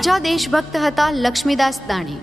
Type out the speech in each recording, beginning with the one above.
બીજા દેશભક્ત હતા લક્ષ્મીદાસ દાણી.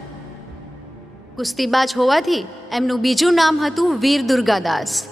કુસ્તીબાજ હોવાથી એમનું બીજું નામ હતું વીર દુર્ગાદાસ.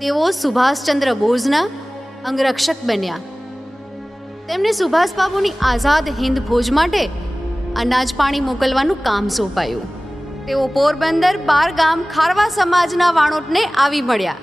તેઓ સુભાષચંદ્ર બોઝના અંગરક્ષક બન્યા. તેમને સુભાષબાબુની આઝાદ હિન્દ ભોજ માટે અનાજ પાણી મોકલવાનું કામ સોંપાયું. તેઓ પોરબંદર બાર ગામ ખારવા સમાજના વાણોટને આવી મળ્યા.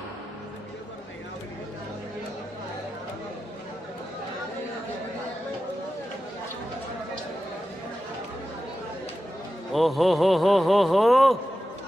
ઓહો હો હો હો હો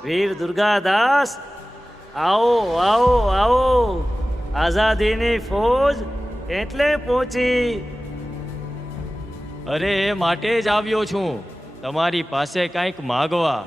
વીર દુર્ગાદાસ આવો આવો આવો. આઝાદીની ફોજ એટલે પહોંચી. અરે એ માટે જ આવ્યો છું. તમારી પાસે કંઈક માગવા.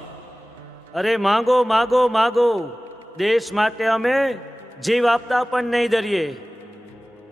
અરે માગો માગો માગો. દેશ માટે અમે જીવ આપતા પણ નહીં ધરીએ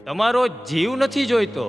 તમારો જીવ નથી જોઈતો.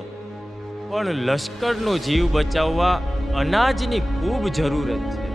પણ લશ્કરનો જીવ બચાવવા અનાજની ખૂબ જરૂરત છે.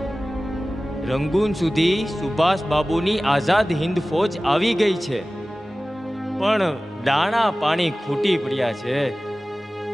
રંગૂન સુધી સુભાષ બાબુની આઝાદ હિન્દ ફોજ આવી ગઈ છે. પણ દાણા પાણી ખૂટી પડ્યા છે.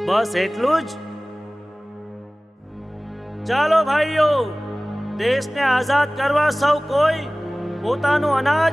બસ એટલું જ? ચાલો ભાઈઓ, દેશને આઝાદ કરવા સૌ કોઈ પોતાનું અનાજ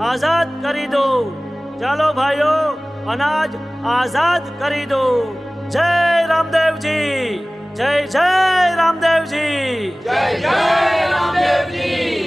આઝાદ કરી દો. ચાલો ભાઈઓ, અનાજ આઝાદ કરી દો. જય રામદેવજી! જય જય રામદેવજી. જય જય રામદેવજી.